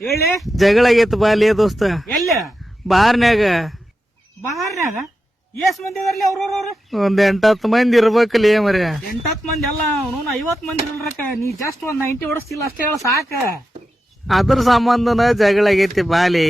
ಹೇಳಿ. ಜಗಳ ಆಗೈತೆ ಬಾಲಿ ದೋಸ್ತ. ಎಲ್ಲಿ? ಬಾರ್ನ್ಯಾಗ. ಬಾರ್ನ್ಯಾಗ? ಎಸ್ ಮಂದಿ ಅದಾರ್ಲಿ ಅವ್ರವ್ರವ್ರು ಒಂದ್ ಎಂಟತ್ತು ಮಂದಿ ಇರ್ಬೇಕಲ್ಲಿ ಮರಿ ಎಂಟತ್ ಮಂದಿ ಅಲ್ಲ ಅವನು ಐವತ್ ಮಂದಿ ಇರಲ್ರಕ್ಕ ನೀ ಜಸ್ಟ್ ಒಂದ್ ನೈಂಟಿ ಹೊಡಿಸ್ತಿಲ್ಲ ಅಷ್ಟೇ ಹೇಳ ಸಾಕ. ಅದ್ರ ಸಂಬಂಧನ ಜಗಳ ಆಗೈತಿ ಬಾಲಿ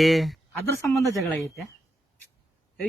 ಅದ್ರ ಸಂಬಂಧ ಜಗಳ ಆಗೈತೆ.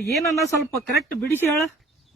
ಏನನ್ನ ಸ್ವಲ್ಪ ಕರೆಕ್ಟ್ ಬಿಡಿಸಿ ಹೇಳ.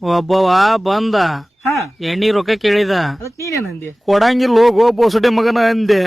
ಒಬ್ಬವ ಬಂದ. ಹಾ. ಎಣ್ಣಿ ರೊಕ್ಕ ಕೇಳಿದ. ಅದಕ್ ನೀನೇನಂದಿ ಕೊಡಂಗಿಲ್ಲ ಹೋಗೋ ಬೋಸಡಿ ಮಗನ ಅಂದೆ.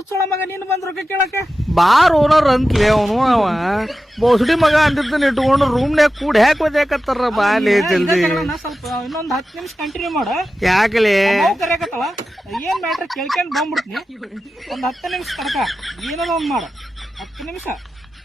ಹಾ, ಅವ ಯಾರ್ಲಿ ಉಚ್ಚೋಳ ಮಗ ನೀನು ಬಂದ್ ರೊಕ್ಕ ಕೇಳಕ ಬಾರ್ ಓನರ್ ಅಂತಲೇ ಅವನು ಅವ. ಬೋಸಡಿ ಮಗ ಅಂದಿದ್ದನ್ನ ಇಟ್ಕೊಂಡು ರೂಮ್ನ್ಯಾಗ ಕೂಡ ಹ್ಯಾಕ್ ಓದ್ಯಾಕತ್ತಾರ ಬಾಲಿ ಜಲ್ದಿ. ಸ್ವಲ್ಪ ಇನ್ನೊಂದ್ ಹತ್ತು ನಿಮಿಷ ಕಂಟಿನ್ಯೂ ಮಾಡ. ಯಾಕಲೆ? ನಾವು ಕರೆಯಕತ್ತಳ. ಏನ್ ಮ್ಯಾಟ್ರ್ ಕೇಳ್ಕೊಂಡ್ ಬಂದ್ಬಿಡ್ತೀನಿ. ಒಂದ್ ಹತ್ತು ನಿಮಿಷ ಕರ್ಕ. ಏನೋ ಒಂದ್ ಮಾಡ. ಹತ್ತು ನಿಮಿಷ.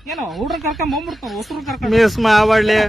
ಏನೋ ಹುಡ್ರ ಕರ್ಕೊಂಡ್ ಬಂದ್ಬಿಡ್ತಾವ ಹೊಸರು ಕರ್ಕೊಂಡ್. ಮಿಸ್ ಮಾಡಲಿ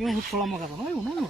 ಇವ್ ಹುಚ್ಚೊಳ ಮಗ ಇವ್ನು?